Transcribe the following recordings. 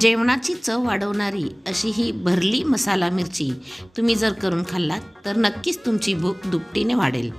जेवणाची चव वाढवणारी अशी ही भरली मसाला मिरची तुम्ही जर करून खाल्लात तर नक्कीच तुमची भूक दुपटीने वाढेल.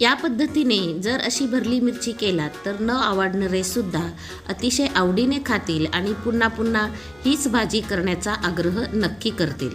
या पद्धतीने जर अशी भरली मिरची केलात तर न आवडणारेसुद्धा अतिशय आवडीने खातील आणि पुन्हा पुन्हा हीच भाजी करण्याचा आग्रह नक्की करतील.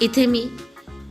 इथे मी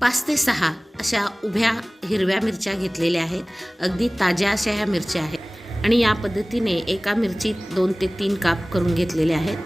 पाच ते सहा अशा उभ्या हिरव्या मिरच्या घेतलेल्या आहेत. अगदी ताज्या अशा ह्या मिरच्या आहेत. आणि या पद्धतीने एका मिरचीत दोन ते तीन काप करून घेतलेले आहेत.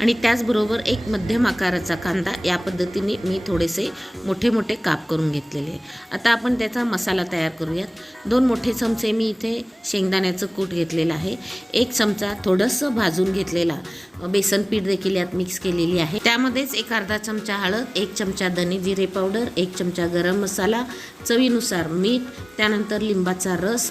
आणि त्याचबरोबर एक मध्यम आकाराचा कांदा या पद्धतीने मी थोडेसे मोठे मोठे काप करून घेतलेले आता आपण त्याचा मसाला तयार करूयात. दोन मोठे चमचे मी इथे शेंगदाण्याचं कूट घेतलेलं आहे. एक चमचा थोडंसं भाजून घेतलेला बेसन पीठ देखील यात मिक्स केलेली आहे. त्यामध्येच एक अर्धा चमचा हळद एक चमचा धने जिरे पावडर एक चमचा गरम मसाला चवीनुसार मीठ त्यानंतर लिंबाचा रस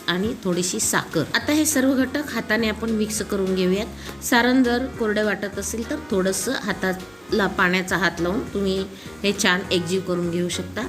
आणि थोडीशी साखर. आता हे सर्व घटक हाताने आपण मिक्स करून घेऊयात. सारण जर कोरडे वाटत असेल तर थोडंसं हाताला पाण्याचा हात लावून तुम्ही हे छान एकजीव करून घेऊ शकता.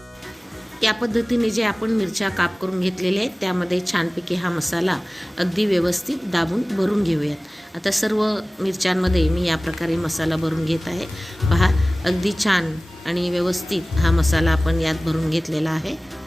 या पद्धतीने जे आपण मिरच्या काप करून घेतलेल्या आहेत त्यामध्ये छानपैकी हा मसाला अगदी व्यवस्थित दाबून भरून घेऊयात. आता सर्व मिरच्यांमध्ये मी या प्रकारे मसाला भरून घेत आहे. पहा अगदी छान आणि व्यवस्थित हा मसाला आपण यात भरून घेतलेला आहे.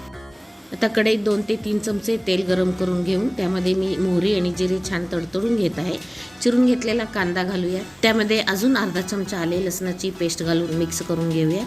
आता कढईत दोन ते तीन चमचे तेल गरम करून घेऊन त्यामध्ये मी मोहरी आणि जिरे छान तडतडून घेत आहे. चिरून घेतलेला कांदा घालूया. त्यामध्ये अजून अर्धा चमचा आले लसणाची पेस्ट घालून मिक्स करून घेऊया.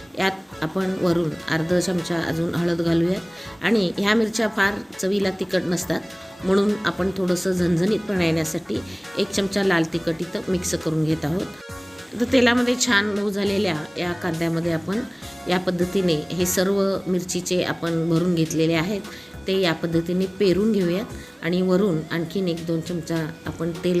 यात आपण वरून अर्धा चमचा अजून हळद घालूया. आणि ह्या मिरच्या फार चवीला तिखट नसतात म्हणून आपण थोडंसं झणझणीतपणा येण्यासाठी एक चमचा लाल तिखट इथं मिक्स करून घेत आहोत. तर तेलामध्ये छान मऊ झालेल्या या कांद्यामध्ये आपण या पद्धतीने हे सर्व मिरचीचे आपण भरून घेतलेले आहेत ते या पद्धतीने पेरून घेऊयात आणि वरून आणखीन एक दोन चमचा आपण तेल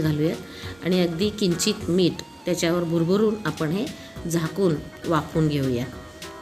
घालूयात आणि अगदी किंचित मीठ त्याच्यावर भुरभरून आपण हे झाकून वाफून घेऊया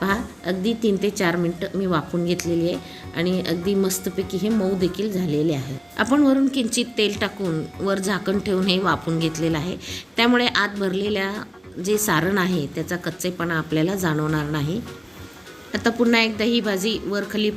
पहा अगदी तीन ते चार मिनटं मी वाफून घेतलेली आहे आणि अगदी मस्तपैकी हे मऊ देखील झालेले आहे. आपण वरून किंचित तेल टाकून वर झाकण ठेवून हे वापून घेतलेलं आहे. त्यामुळे आत भरलेल्या जे सारण आहे त्याचा कच्चेपणा आपल्याला जाणवणार नाही. आता पुन्हा एकदा ही भाजी वर खाली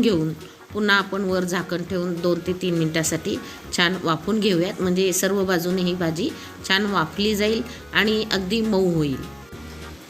घेऊन पुन्हा आपण वर झाकण ठेवून दोन ते तीन मिनटासाठी छान वाफून घेऊयात. म्हणजे सर्व बाजूने ही भाजी छान वाफली जाईल आणि अगदी मऊ होईल.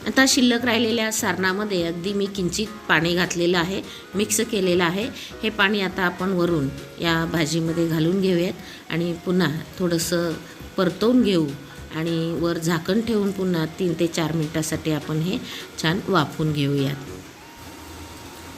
आता शिल्लक राहिलेल्या सारणामध्ये अगदी मी किंचित पाणी घातलेलं आहे मिक्स केलेलं आहे. हे पाणी आता आपण वरून या भाजीमध्ये घालून घेऊयात आणि पुन्हा थोडंसं परतवून घेऊ. आणि वर झाकण ठेवून पुन्हा तीन ते चार मिनटासाठी आपण हे छान वाफून घेऊयात.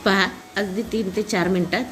पहा अगदी तीन ते चार मिनटात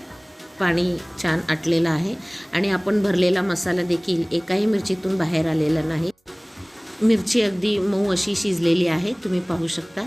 पाणी छान आटलेलं आहे आणि आपण भरलेला मसाला देखील एकाही मिरचीतून बाहेर आलेला नाही. मिरची अगदी मऊ अशी शिजलेली आहे तुम्ही पाहू शकता.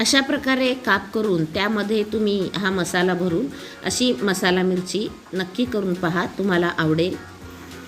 अशा प्रकारे काप करून त्यामध्ये तुम्ही हा मसाला भरून अशी मसाला मिरची नक्की करून पहा तुम्हाला आवडेल.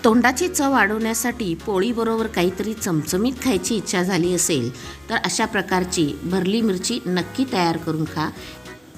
तोंडाची चव वाढवण्यासाठी पोळीबरोबर काहीतरी चमचमीत खायची इच्छा झाली असेल तर अशा प्रकारची भरली मिरची नक्की तयार करून खा.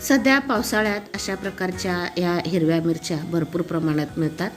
सध्या पावसाळ्यात अशा प्रकारच्या या हिरव्या मिरच्या भरपूर प्रमाणात मिळतात.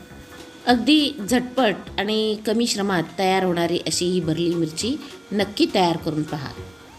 अगदी झटपट आणि कमी श्रमात तयार होणारी अशी ही भरली मिरची नक्की तयार करून पहा.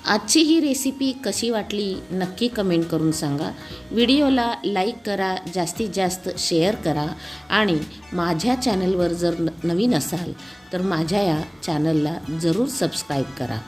आजची ही रेसिपी कशी वाटली नक्की कमेंट करून सांगा. व्हिडिओला लाईक करा जास्तीत जास्त शेअर करा आणि माझ्या चॅनलवर जर न नवीन असाल तर माझ्या या चॅनलला जरूर सबस्क्राईब करा.